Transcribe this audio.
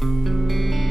Música